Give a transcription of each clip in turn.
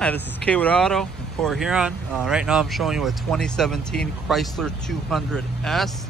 Hi, this is Cawood Auto in Port Huron. Uh, right now I'm showing you a 2017 Chrysler 200S.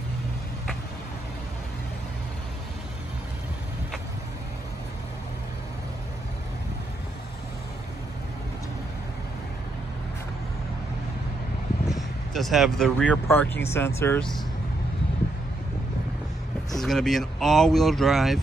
Does have the rear parking sensors. This is going to be an all-wheel drive.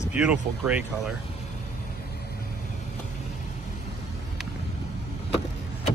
This beautiful gray color.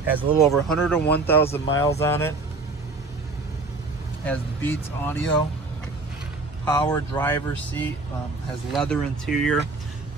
Has a little over 101,000 miles on it. Has Beats audio. Power driver seat. Um, has leather interior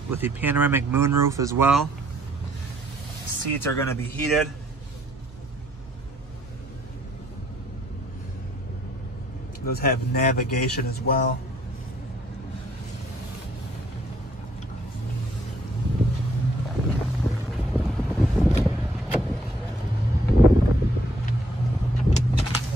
with the panoramic moonroof as well. Seats are going to be heated. Those have navigation as well.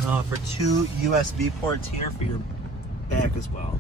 Uh, for two USB ports here for your back as well.